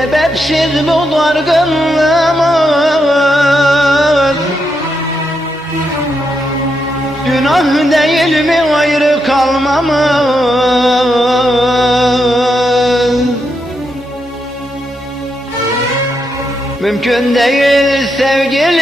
Sebepsiz bu dargınlığımız Günah değil mi ayrı kalmamız? Mümkün değil sevgilim.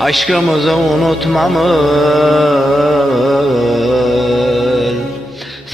Aşkımızı unutmamız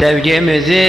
Sevgimizi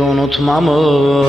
unutmamız.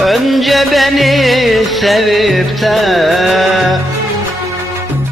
Önce beni sevip de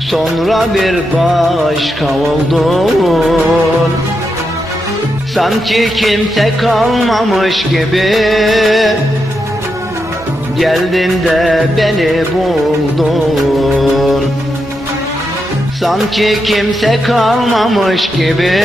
Sonra bir başka oldun. Sanki kimse kalmamış gibi Geldin de beni buldun Sanki kimse kalmamış gibi.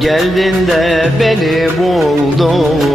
Geldin de beni buldun.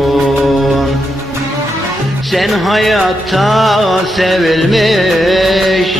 Sen hayatta sevilmiş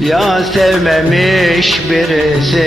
Ya sevmemiş birisin.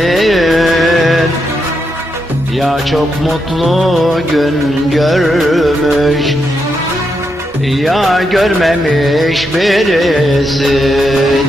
Ya çok mutlu gün görmüş Ya görmemiş birisin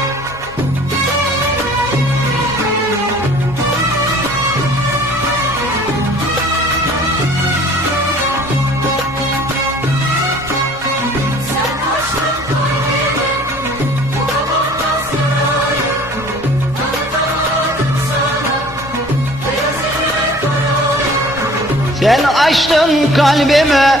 Sen açtın kalbime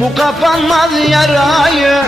bu kapanmaz yarayı.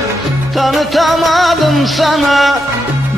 Tanıtamadım sana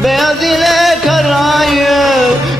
beyaz ile karayı.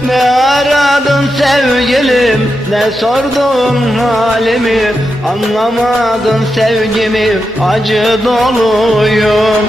Ne aradın sevgilim ne sordun halimi? Anlamadın sevgimi acı doluyum.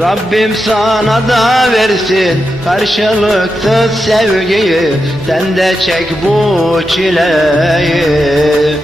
Rabbim sana da versin karşılıksız sevgiyi. Sen de çek bu çileyi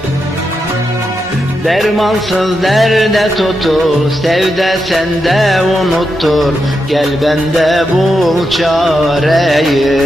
Dermansız derde tutul Sev de sen de unuttur. Gel bende bul çareyi.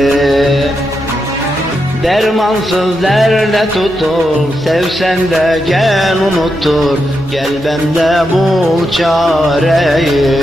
Dermansız derde tutul Sevsen de gel unuttur. Gel bende bul çareyi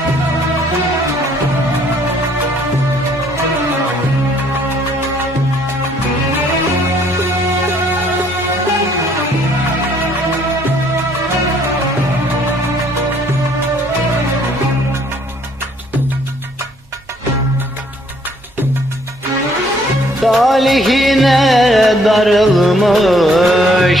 Talihine darılmış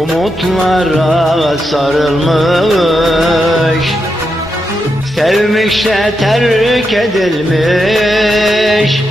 Umutlara sarılmış. Sevmiş de terk edilmiş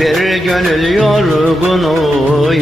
Bir gönül yorgunuyum.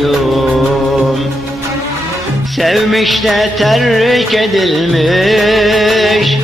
Sevmiş de terk edilmiş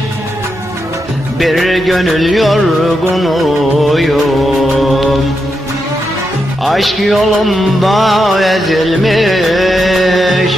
bir gönül yorgunuyum Aşk yolunda ezilmiş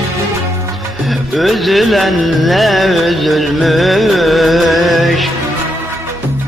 Üzülenle üzülmüş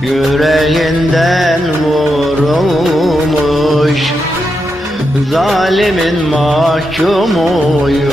Yüreğinden vurulmuş Zalimin mahkumuyum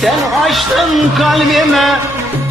Sen açtın kalbime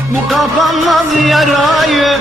bu kapanmaz yarayı.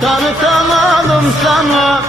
Tanıtamadım sana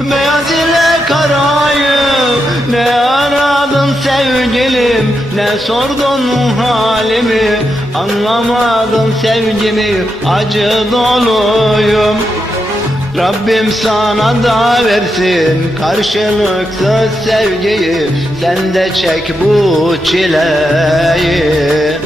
beyaz ile karayı. Ne aradın sevgilim ne sordun halimi? Anlamadın sevgimi acı doluyum Rabbim sana da versin karşılıksız sevgiyi. Sen de çek bu çileyi.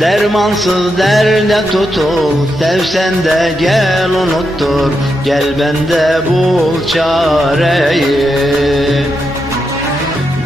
Dermansız derde tutul Sevsen de gel unuttur. Gel bende bul çareyi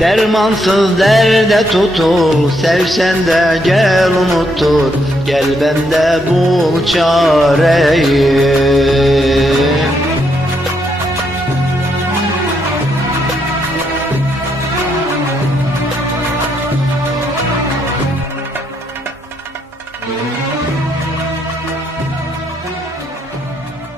Dermansız derde tutul Sevsen de gel unuttur Gel bende bul çareyi.